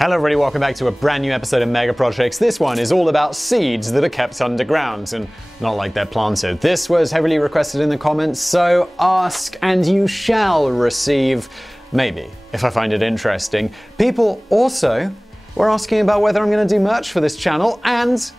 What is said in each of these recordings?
Hello everybody, welcome back to a brand new episode of Mega Projects. This one is all about seeds that are kept underground and not like they're planted. This was heavily requested in the comments, so ask and you shall receive. Maybe, if I find it interesting. People also were asking about whether I'm going to do merch for this channel, and,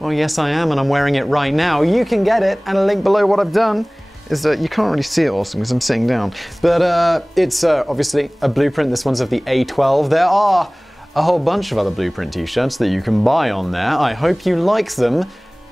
well, yes, I am, and I'm wearing it right now. You can get it, and a link below what I've done is that you can't really see it awesome because I'm sitting down. But uh, it's uh, obviously a blueprint. This one's of the A12. There are a whole bunch of other Blueprint t-shirts that you can buy on there. I hope you like them.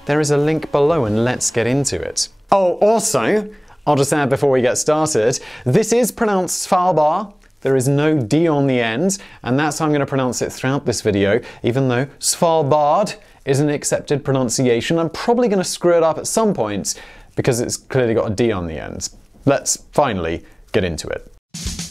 There is a link below and let's get into it. Oh, also, I'll just add before we get started, this is pronounced Svalbard. There is no D on the end, and that's how I'm going to pronounce it throughout this video, even though Svalbard is an accepted pronunciation. I'm probably going to screw it up at some point because it's clearly got a D on the end. Let's finally get into it.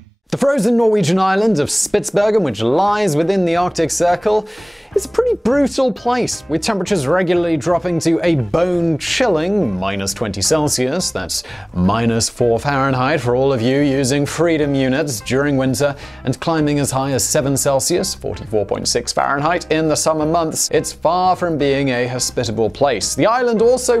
The frozen Norwegian island of Spitsbergen, which lies within the Arctic Circle, it's a pretty brutal place, with temperatures regularly dropping to a bone chilling minus 20 Celsius, that's minus 4 Fahrenheit for all of you using freedom units during winter, and climbing as high as 7 Celsius, 44.6 Fahrenheit, in the summer months. It's far from being a hospitable place. The island also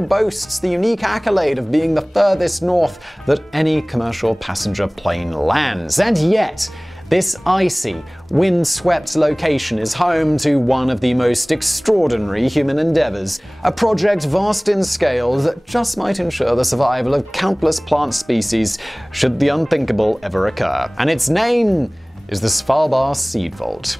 boasts the unique accolade of being the furthest north that any commercial passenger plane lands. And yet, this icy, windswept location is home to one of the most extraordinary human endeavors, a project vast in scale that just might ensure the survival of countless plant species should the unthinkable ever occur. And its name is the Svalbard Seed Vault.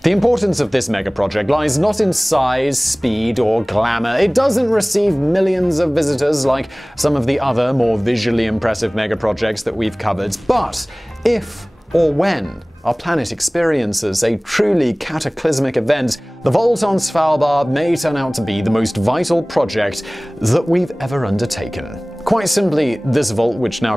The importance of this mega project lies not in size, speed, or glamour. It doesn't receive millions of visitors like some of the other more visually impressive mega projects that we've covered, but if or when our planet experiences a truly cataclysmic event, the Vault on Svalbard may turn out to be the most vital project that we've ever undertaken. Quite simply, this vault, which now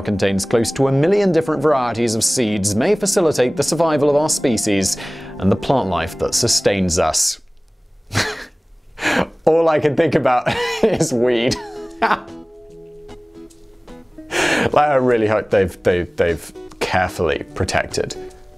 contains close to a million different varieties of seeds, may facilitate the survival of our species and the plant life that sustains us. All I can think about is weed. like, I really hope they've, they've, they've carefully protected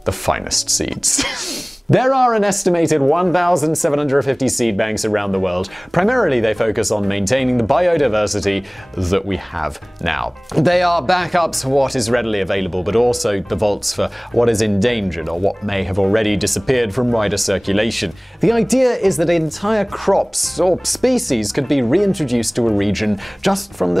the finest seeds. There are an estimated 1,750 seed banks around the world. Primarily, they focus on maintaining the biodiversity that we have now. They are backups for what is readily available, but also the vaults for what is endangered or what may have already disappeared from wider circulation. The idea is that entire crops or species could be reintroduced to a region just from the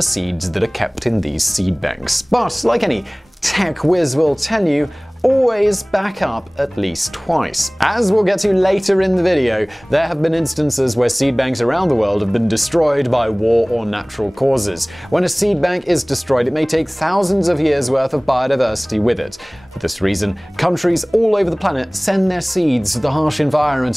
seeds that are kept in these seed banks. But, like any tech whiz will tell you, always back up at least twice. As we'll get to later in the video, there have been instances where seed banks around the world have been destroyed by war or natural causes. When a seed bank is destroyed, it may take thousands of years worth of biodiversity with it. For this reason, countries all over the planet send their seeds to the harsh environment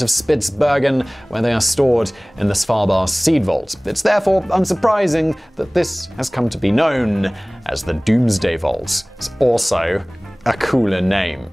of Spitsbergen, where they are stored in the Svalbard seed vault. It's therefore unsurprising that this has come to be known as the Doomsday Vault. It's also a cooler name.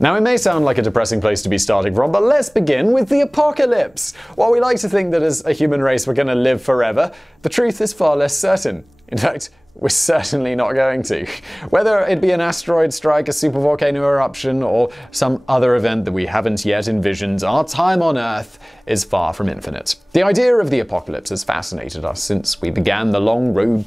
Now, it may sound like a depressing place to be starting from, but let's begin with the apocalypse. While we like to think that as a human race we're going to live forever, the truth is far less certain. In fact, we're certainly not going to. Whether it be an asteroid strike, a supervolcano eruption, or some other event that we haven't yet envisioned, our time on Earth is far from infinite. The idea of the apocalypse has fascinated us since we began the long road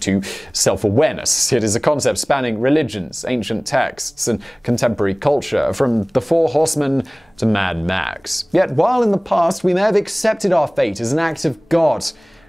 to self awareness. It is a concept spanning religions, ancient texts, and contemporary culture, from the Four Horsemen to Mad Max. Yet, while in the past we may have accepted our fate as an act of God,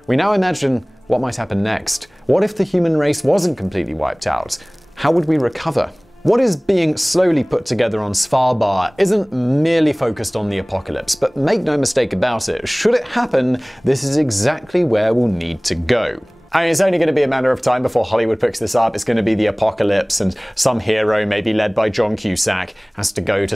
we now imagine what might happen next? What if the human race wasn't completely wiped out? How would we recover? What is being slowly put together on Svalbard isn't merely focused on the apocalypse, but make no mistake about it, should it happen, this is exactly where we'll need to go. I mean, it's only going to be a matter of time before Hollywood picks this up. It's going to be the apocalypse, and some hero, maybe led by John Cusack, has to go to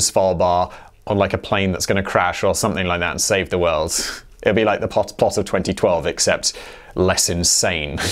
Svalbard on like a plane that's going to crash or something like that and save the world. It'll be like the plot, of 2012, except less insane.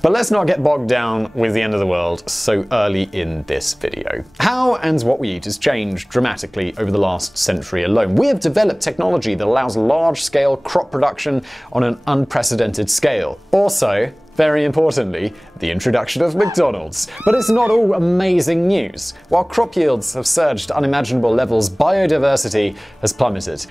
But let's not get bogged down with the end of the world so early in this video. How and what we eat has changed dramatically over the last century alone. We have developed technology that allows large-scale crop production on an unprecedented scale. Also, very importantly, the introduction of McDonald's. But it's not all amazing news. While crop yields have surged to unimaginable levels, biodiversity has plummeted.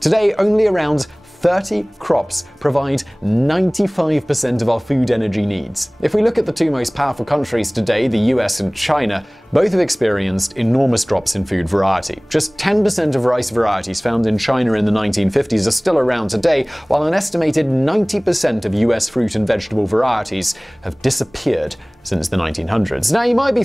Today, only around 30 crops provide 95% of our food energy needs. If we look at the two most powerful countries today, the US and China, both have experienced enormous drops in food variety. Just 10% of rice varieties found in China in the 1950s are still around today, while an estimated 90% of US fruit and vegetable varieties have disappeared since the 1900s. Now you might be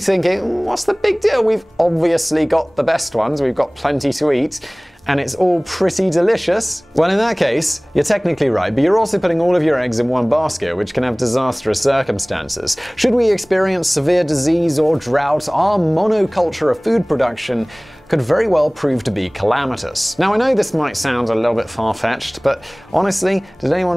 thinking, what's the big deal? We've obviously got the best ones, we've got plenty to eat and it's all pretty delicious? Well, in that case, you're technically right, but you're also putting all of your eggs in one basket, which can have disastrous circumstances. Should we experience severe disease or drought, our monoculture of food production could very well prove to be calamitous. Now, I know this might sound a little bit far fetched, but honestly, did anyone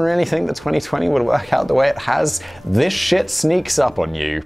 really think that 2020 would work out the way it has? This shit sneaks up on you.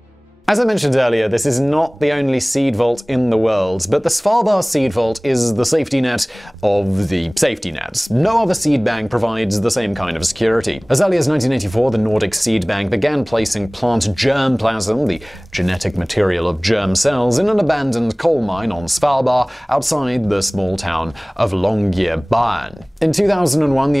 As I mentioned earlier, this is not the only seed vault in the world, but the Svalbard Seed Vault is the safety net of the safety nets. No other seed bank provides the same kind of security. As early as 1984, the Nordic Seed Bank began placing plant germplasm, the genetic material of germ cells, in an abandoned coal mine on Svalbard outside the small town of Longyearbyen. In 2001, the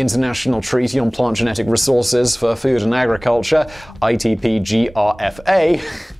International Treaty on Plant Genetic Resources for Food and Agriculture, ITP-GRFA,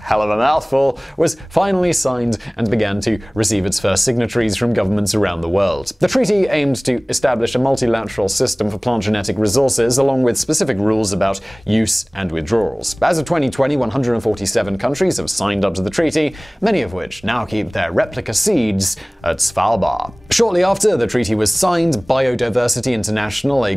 hell of a mouthful, was finally signed and began to receive its first signatories from governments around the world. The treaty aimed to establish a multilateral system for plant genetic resources, along with specific rules about use and withdrawals. As of 2020, 147 countries have signed up to the treaty, many of which now keep their replica seeds at Svalbard. Shortly after the treaty was signed, Bioversity International, a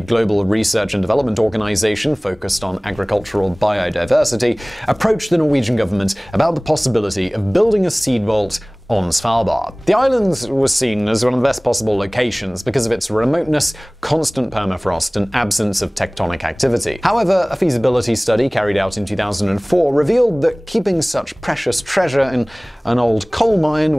global research and development organization focused on agricultural biodiversity, approached the Norwegian government about the possibility of building a seed vault on Svalbard. The island was seen as one of the best possible locations because of its remoteness, constant permafrost, and absence of tectonic activity. However, a feasibility study carried out in 2004 revealed that keeping such precious treasure in an old coal mine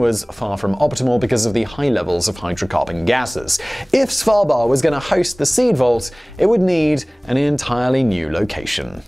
was far from optimal because of the high levels of hydrocarbon gases. If Svalbard was going to host the seed vault, it would need an entirely new location.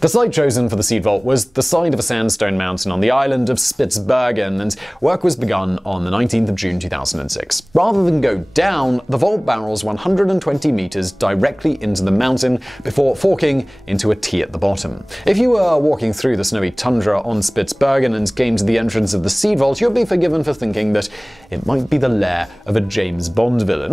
The site chosen for the seed vault was the side of a sandstone mountain on the island of Spitsbergen, and work was begun on the 19th of June 2006. Rather than go down, the vault barrels 120 meters directly into the mountain before forking into a T at the bottom. If you were walking through the snowy tundra on Spitsbergen and came to the entrance of the seed vault, you'd be forgiven for thinking that it might be the lair of a James Bond villain,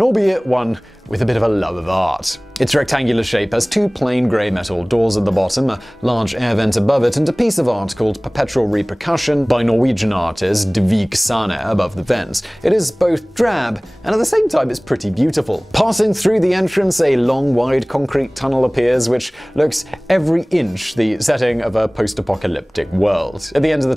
albeit one with a bit of a love of art. Its rectangular shape has two plain grey metal doors at the bottom, a large air vent above it, and a piece of art called Perpetual Repercussion by Norwegian artist Dyveke Sanne above the vents. It is both drab, and at the same time it's pretty beautiful. Passing through the entrance, a long, wide concrete tunnel appears, which looks every inch the setting of a post-apocalyptic world. At the end of the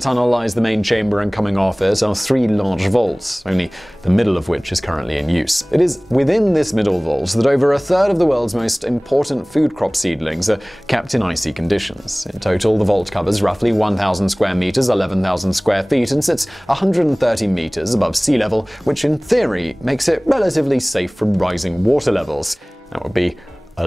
tunnel lies the main chamber, and coming off it are three large vaults, only the middle of which is currently in use. It is within this middle vault that over a third of the world's most important food crop seedlings are kept in icy conditions. In total, the vault covers roughly 1,000 square meters, 11,000 square feet, and sits 130 meters above sea level, which in theory makes it relatively safe from rising water levels. That would be a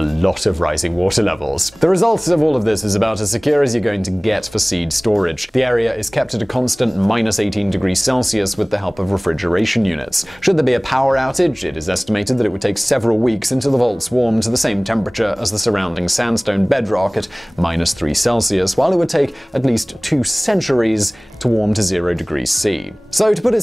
lot of rising water levels. The result of all of this is about as secure as you're going to get for seed storage. The area is kept at a constant minus 18 degrees Celsius with the help of refrigeration units. Should there be a power outage, it is estimated that it would take several weeks until the vaults warm to the same temperature as the surrounding sandstone bedrock at minus 3 Celsius, while it would take at least two centuries to warm to 0 degrees C. So, to put it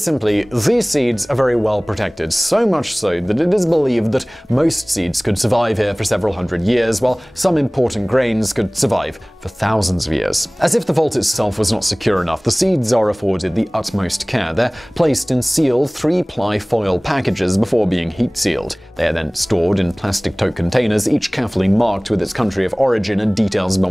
simply, these seeds are very well protected, so much so that it is believed that most seeds could survive here for several hundred years, while some important grains could survive for thousands of years. As if the vault itself was not secure enough, the seeds are afforded the utmost care. They're placed in sealed three-ply foil packages before being heat sealed. They are then stored in plastic tote containers, each carefully marked with its country of origin and details about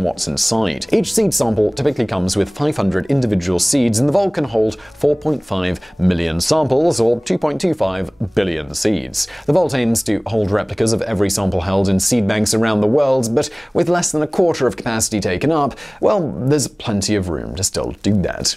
what's inside. Each seed sample typically comes with 500 individual seeds, and the vault can hold 4.5 million samples, or 2.25 billion seeds. The vault aims to hold replicas of every sample held in seed banks around the world, but with less than a quarter of capacity taken up, well, there's plenty of room to still do that.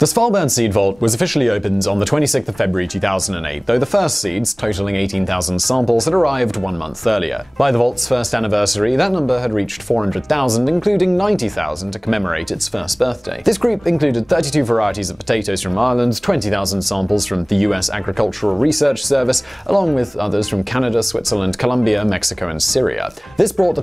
The Svalbard Seed Vault was officially opened on the 26th of February 2008, though the first seeds, totaling 18,000 samples, had arrived one month earlier. By the vault's first anniversary, that number had reached 400,000, including 90,000 to commemorate its first birthday. This group included 32 varieties of potatoes from Ireland, 20,000 samples from the US Agricultural Research Service, along with others from Canada, Switzerland, Colombia, Mexico, and Syria. This brought the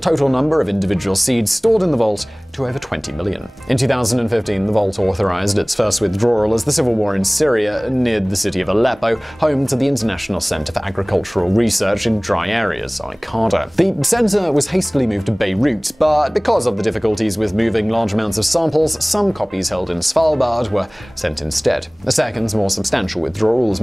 total number of individual seeds stored in the vault to over 20 million. In 2015, the vault authorized its first withdrawal as the civil war in Syria neared the city of Aleppo, home to the International Center for Agricultural Research in Dry Areas, ICARDA. The center was hastily moved to Beirut, but because of the difficulties with moving large amounts of samples, some copies held in Svalbard were sent instead. A second, more substantial withdrawal was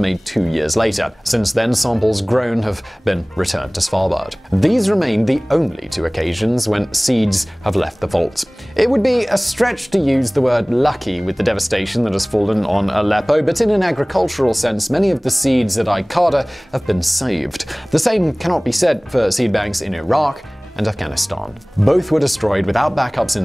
made two years later. Since then, samples grown have been returned to Svalbard. These remain the only two occasions when seeds have left the vault. It would be a stretch to use the word lucky with the devastation that has fallen on Aleppo, but in an agricultural sense, many of the seeds at ICARDA have been saved. The same cannot be said for seed banks in Iraq and Afghanistan. Both were destroyed without backups in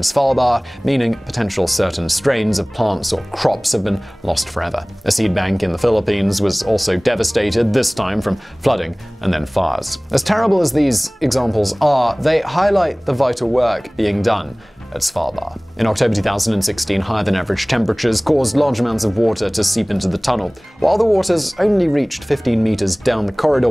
Svalbard, meaning potential certain strains of plants or crops have been lost forever. A seed bank in the Philippines was also devastated, this time from flooding and then fires. As terrible as these examples are, they highlight the vital work being done at Svalbard. In October 2016, higher than average temperatures caused large amounts of water to seep into the tunnel. While the waters only reached 15 meters down the corridor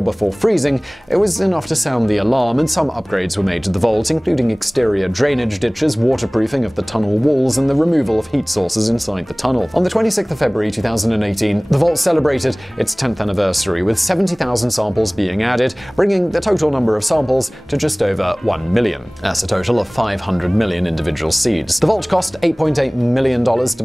before freezing, it was enough to sound the alarm, and some upgrades were made to the vault, including exterior drainage ditches, waterproofing of the tunnel walls, and the removal of heat sources inside the tunnel. On the 26th of February 2018, the vault celebrated its 10th anniversary, with 70,000 samples being added, bringing the total number of samples to just over 1 million. That's a total of 500 million individual seeds. The vault cost $8.8 million to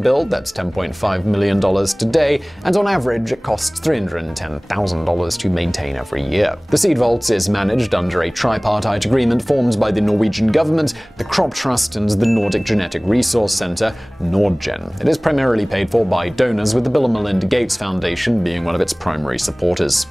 build, that's $10.5 million today, and on average it costs $310,000 to maintain every year. The Seed Vault is managed under a tripartite agreement formed by the Norwegian government, the Crop Trust, and the Nordic Genetic Resource Center, Nordgen. It is primarily paid for by donors, with the Bill and Melinda Gates Foundation being one of its primary supporters.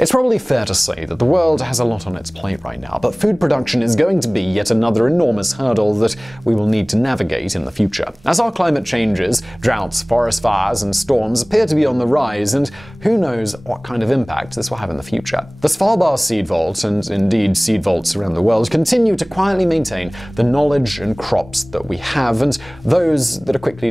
It's probably fair to say that the world has a lot on its plate right now, but food production is going to be yet another enormous hurdle that we will need to navigate in the future. As our climate changes, droughts, forest fires, and storms appear to be on the rise, and who knows what kind of impact this will have in the future. The Svalbard Seed Vault, and indeed seed vaults around the world, continue to quietly maintain the knowledge and crops that we have, and those that are quickly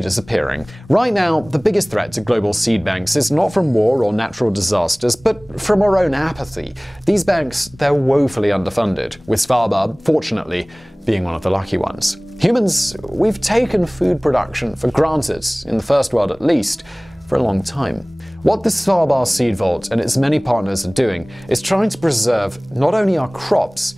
disappearing. Right now, the biggest threat to global seed banks is not from war or natural disasters, but from our own apathy. These banks, they're woefully underfunded, with Svalbard, fortunately, being one of the lucky ones. Humans, we've taken food production for granted, in the first world at least, for a long time. What the Svalbard Seed Vault and its many partners are doing is trying to preserve not only our crops,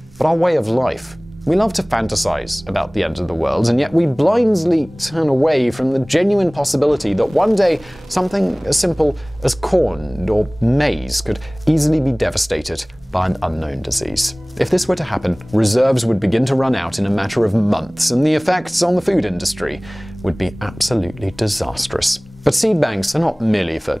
but our way of life. We love to fantasize about the end of the world, and yet we blindly turn away from the genuine possibility that one day something as simple as corn or maize could easily be devastated by an unknown disease. If this were to happen, reserves would begin to run out in a matter of months, and the effects on the food industry would be absolutely disastrous. But seed banks are not merely for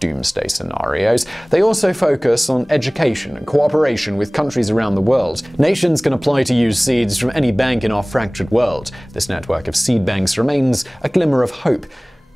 doomsday scenarios, they also focus on education and cooperation with countries around the world. Nations can apply to use seeds from any bank in our fractured world. This network of seed banks remains a glimmer of hope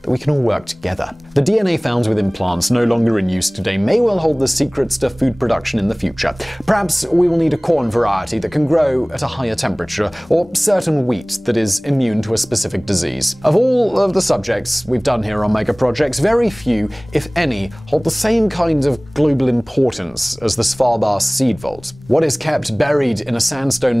that we can all work together. The DNA found within plants no longer in use today may well hold the secrets to food production in the future. Perhaps we will need a corn variety that can grow at a higher temperature, or certain wheat that is immune to a specific disease. Of all of the subjects we've done here on Mega Projects, very few, if any, hold the same kind of global importance as the Svalbard Seed Vault. What is kept buried in a sandstone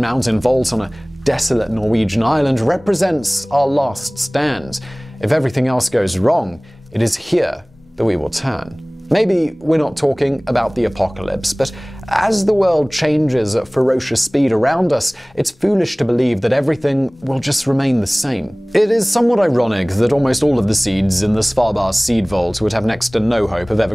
mountain vault on a desolate Norwegian island represents our last stand. If everything else goes wrong, it is here that we will turn. Maybe we're not talking about the apocalypse, but as the world changes at ferocious speed around us, it's foolish to believe that everything will just remain the same. It is somewhat ironic that almost all of the seeds in the Svalbard seed vault would have next to no hope of ever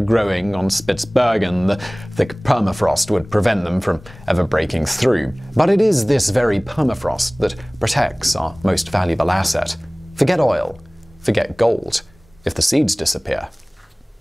growing on Spitsbergen. The thick permafrost would prevent them from ever breaking through. But it is this very permafrost that protects our most valuable asset. Forget oil, forget gold. If the seeds disappear,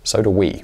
so do we.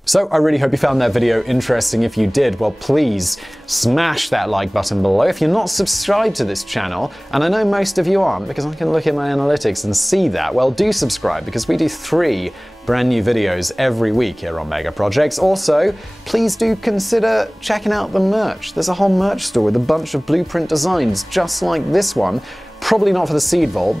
So I really hope you found that video interesting. If you did, well please smash that like button below. If you're not subscribed to this channel, and I know most of you aren't because I can look at my analytics and see that, well do subscribe because we do three brand new videos every week here on Mega Projects. Also, please do consider checking out the merch. There's a whole merch store with a bunch of blueprint designs just like this one. Probably not for the Seed Vault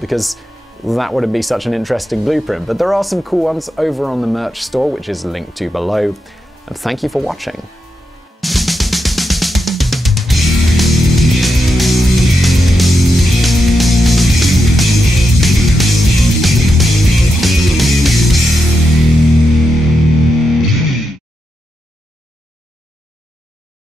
because that wouldn't be such an interesting blueprint. But there are some cool ones over on the merch store, which is linked to below. And thank you for watching.